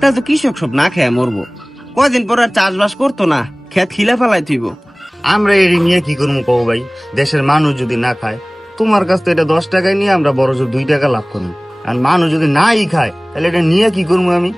তা তো কৃষক সব না খেয়ে মরবো। কয়দিন পর আর চাষবাস করতো না খেত খিলা ফেলাই থইব। আমরা এটি নিয়ে কি করব কও ভাই? দেশের মানুষ যদি না খায় তোমার কাছ থেকে এটা দশ টাকায় নিয়ে আমরা বড় জোর দুই টাকা লাভ করি আর মানুষ যদি নাই খায় তাহলে এটা নিয়ে কি করব আমি?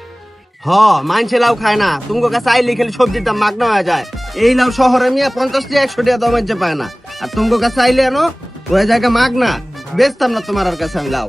হ মানছে লাউ খায় না। তুমি কাছে আইলে খেলে সবজির দাম মাগনা হয়ে যায়। এই লাউ শহরে মিয়া পঞ্চাশ টাকা একশো টাকা দামের যে পায় না। আর তুমি কাছে আইলে আনো ওই জায়গা মাগ না বেচতাম না তোমার আর কাছে আমি লাউ।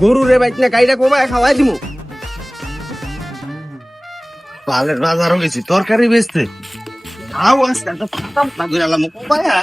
গরু রে বাইক না কাইটা কমায় খাওয়াই দিমু। পালের বাজারও গেছি, তরকারি বেচতে। আজকাল তো না কোপায়া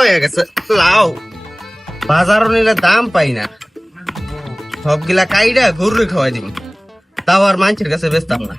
হয়ে গেছে নিলে দাম পাই না। সবগুলা কাইডা খাওয়াই দিব। তাও আর মানুষের কাছে বেচতাম না।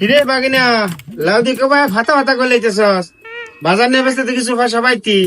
হিরে বাগিনা, লাউ দিকে ভাই ভাতা ভাতা করে লইতেছস? বাজার নিয়ে বেসতে তো কিছু পয়সা পাইতি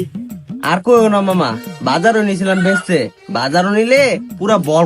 আর কইও না মামা, বাজারও নিয়েছিলাম বেচতে। বাজারও নিলে পুরা বল